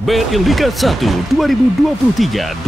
BRI Liga 1 2023-2024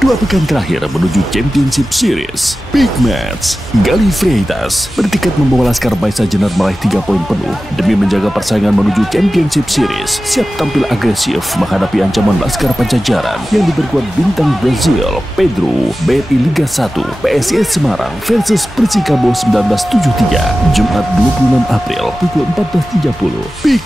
Dua pekan terakhir menuju Championship Series. Big Match. Gali Freitas bertiket membawa Laskar Baisa Jenar meraih 3 poin penuh Demi menjaga persaingan menuju Championship Series. Siap tampil agresif menghadapi ancaman Laskar Pajajaran Yang diperkuat bintang Brazil Pedro. BRI Liga 1 PSIS Semarang versus Persikabo 1973 Jumat 26 April pukul 14.30 Big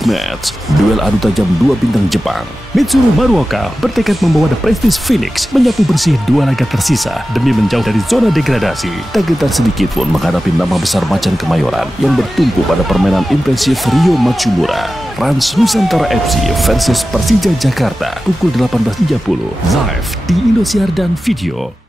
Match. Duel adu tajam dua bintang bintang Jepang. Mitsuru Maruoka bertekad membawa The Prestige Phoenix menyapu bersih dua laga tersisa demi menjauh dari zona degradasi. Tak gentar sedikit pun menghadapi nama besar Macan Kemayoran yang bertumpu pada permainan impresif Rio Matsumura. Rans Nusantara FC versus Persija Jakarta pukul 18.30 live di Indosiar dan Video.